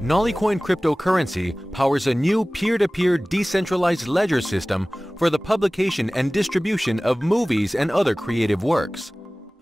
Nollycoin cryptocurrency powers a new peer-to-peer decentralized ledger system for the publication and distribution of movies and other creative works.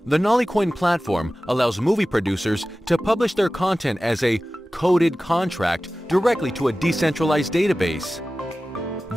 The Nollycoin platform allows movie producers to publish their content as a coded contract directly to a decentralized database.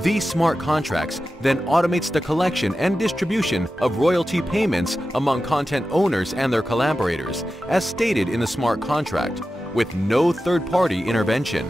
These smart contracts then automates the collection and distribution of royalty payments among content owners and their collaborators, as stated in the smart contract, with no third-party intervention.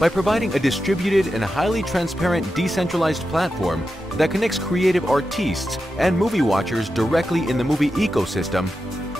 By providing a distributed and highly transparent decentralized platform that connects creative artists and movie watchers directly in the movie ecosystem,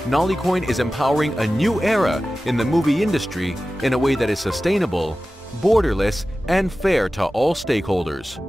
Nollycoin is empowering a new era in the movie industry in a way that is sustainable, borderless, and fair to all stakeholders.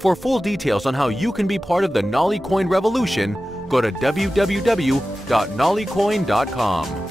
For full details on how you can be part of the Nollycoin revolution, go to www.nollycoin.com.